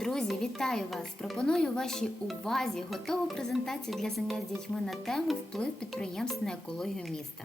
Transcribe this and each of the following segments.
Друзі, вітаю вас! Пропоную вашій увазі готову презентацію для занять з дітьми на тему вплив підприємств на екологію міста.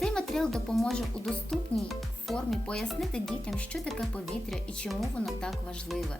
Цей матеріал допоможе у доступній формі пояснити дітям, що таке повітря і чому воно так важливе.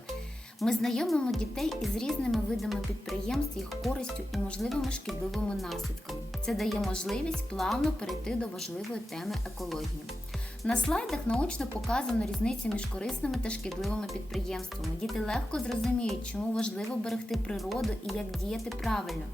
Ми знайомимо дітей із різними видами підприємств, їх користю і можливими шкідливими наслідками. Це дає можливість плавно перейти до важливої теми екології. На слайдах наочно показано різницю між корисними та шкідливими підприємствами. Діти легко зрозуміють, чому важливо берегти природу і як діяти правильно.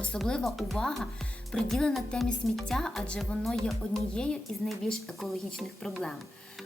Особлива увага приділена темі сміття, адже воно є однією із найбільш екологічних проблем.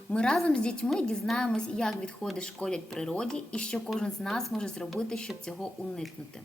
Ми разом з дітьми дізнаємось, як відходи шкодять природі і що кожен з нас може зробити, щоб цього уникнути.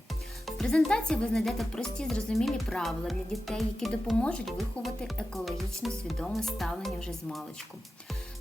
В презентації ви знайдете прості зрозумілі правила для дітей, які допоможуть виховати екологічно свідоме ставлення вже з маличку.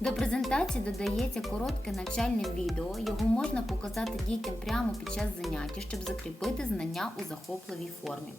До презентації додається коротке навчальне відео. Його можна показати дітям прямо під час заняття, щоб закріпити знання у захопливій формі.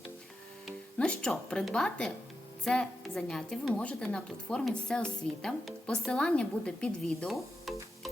Ну що, придбати це заняття ви можете на платформі Всеосвіта. Посилання буде під відео.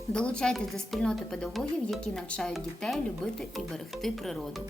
Долучайтесь до спільноти педагогів, які навчають дітей любити і берегти природу.